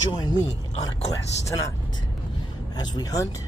join me on a quest tonight as we hunt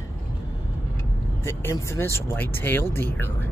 the infamous white-tailed deer.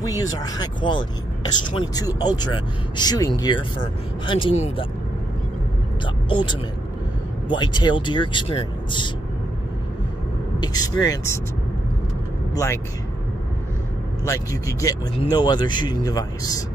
We use our high-quality S22 Ultra shooting gear for hunting the, the ultimate white-tailed deer experience. Experienced like like you could get with no other shooting device.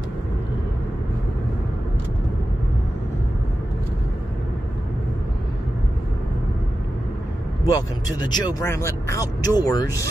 Welcome to the Joe Bramlet Outdoors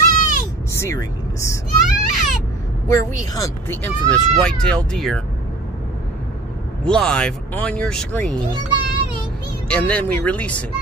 series, where we hunt the infamous white-tailed deer live on your screen, and then we release it,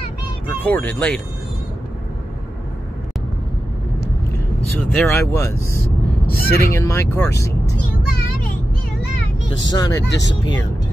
recorded later. So there I was, sitting in my car seat. The sun had disappeared.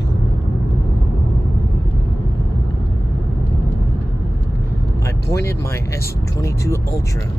I pointed my S22 Ultra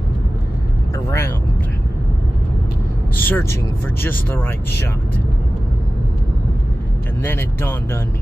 around, searching for just the right shot. And then it dawned on me.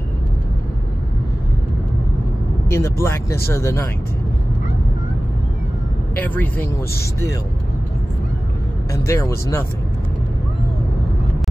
In the blackness of the night, everything was still, and there was nothing.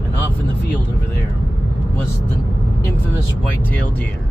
And off in the field over there was the infamous white-tailed deer.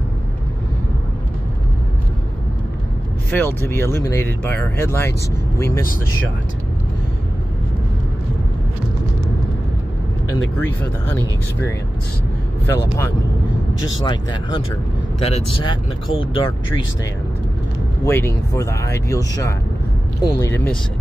Failed to be illuminated by our headlights, we missed the shot. And the grief of the hunting experience fell upon me, just like that hunter that had sat in the cold, dark tree stand, waiting for the ideal shot, only to miss it.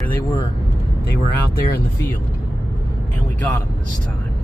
There they were. They were out there in the field, and we got them this time.